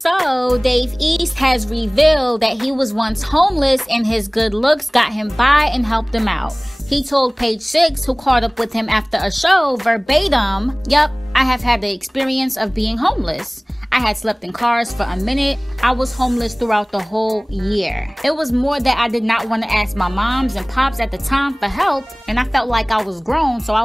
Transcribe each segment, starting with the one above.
So, Dave East has revealed that he was once homeless and his good looks got him by and helped him out. He told Page Six, who caught up with him after a show, verbatim, Yep, I have had the experience of being homeless. I had slept in cars for a minute. I was homeless throughout the whole year. It was more that I did not want to ask my moms and pops at the time for help, and I felt like I was grown, so I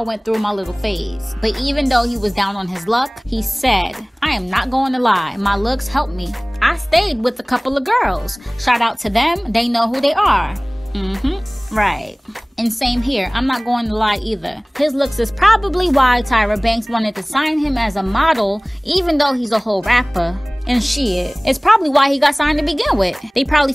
went through my little phase. But even though he was down on his luck, he said, I am not going to lie, my looks helped me. I stayed with a couple of girls. Shout out to them, they know who they are. Mm-hmm. Right. And same here. I'm not going to lie either. His looks is probably why Tyra Banks wanted to sign him as a model, even though he's a whole rapper. And shit, it's probably why he got signed to begin with. They probably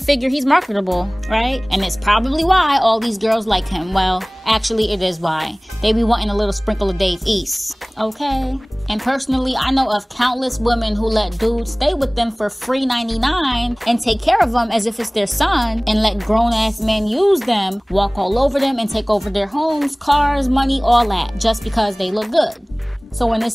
figure he's marketable, right? And it's probably why all these girls like him. Well, actually, it is why. They be wanting a little sprinkle of Dave East, okay? And personally, I know of countless women who let dudes stay with them for free 99 and take care of them as if it's their son and let grown ass men use them, walk all over them, and take over their homes, cars, money, all that, just because they look good. So in this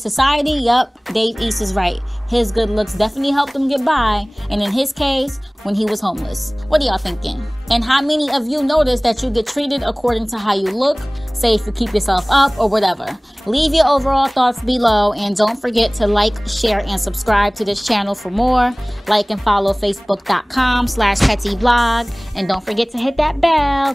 society, yup, Dave East is right. His good looks definitely helped him get by, and in his case, when he was homeless. What are y'all thinking? And how many of you notice that you get treated according to how you look, say if you keep yourself up or whatever? Leave your overall thoughts below and don't forget to like, share, and subscribe to this channel for more. Like and follow facebook.com slash petteablog. And don't forget to hit that bell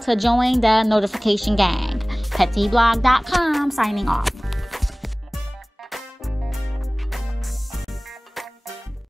to join the notification gang. petteablog.com signing off.